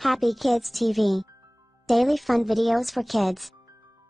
Happy Kids TV. Daily fun videos for kids.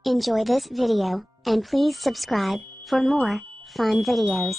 Enjoy this video, and please subscribe, for more, fun videos.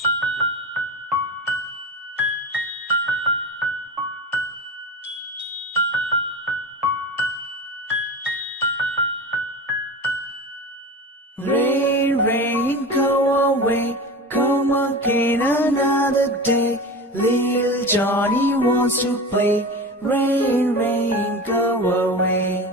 Rain, rain, go away, come again another day. Little Johnny wants to play. Rain, rain, go away.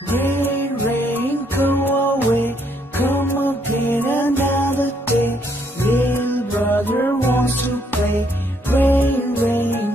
Rain, rain, go away, come again another day. Little brother wants to play. Rain, rain,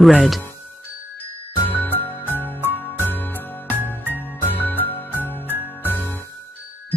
red,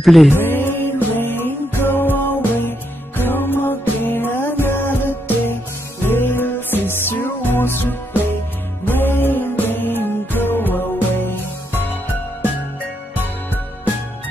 blue, Rain, rain, go away, come again another day. Little sister wants to play. Rain, rain, go away.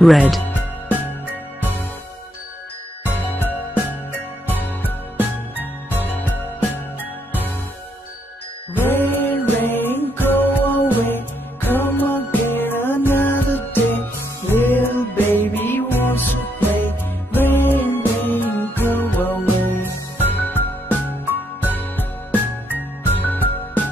red,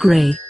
gray,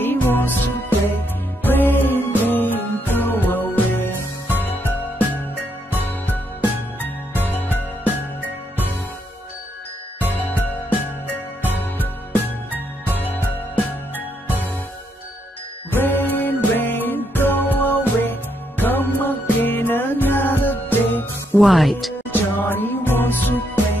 white, Johnny wants to play.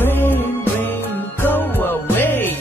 Rain, rain, go away.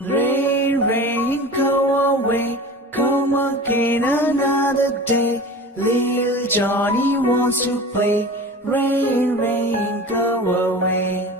Rain, rain, go away, come again another day. Little Johnny wants to play. Rain, rain, go away.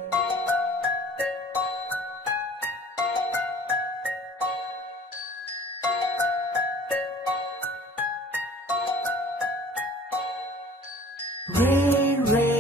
Rain, rain,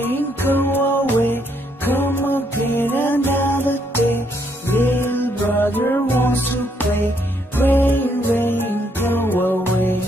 to play. Rain, rain, go away.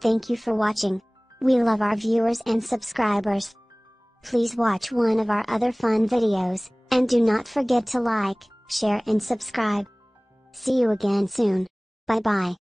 Thank you for watching. We love our viewers and subscribers. Please watch one of our other fun videos, and do not forget to like, share and subscribe. See you again soon. Bye bye.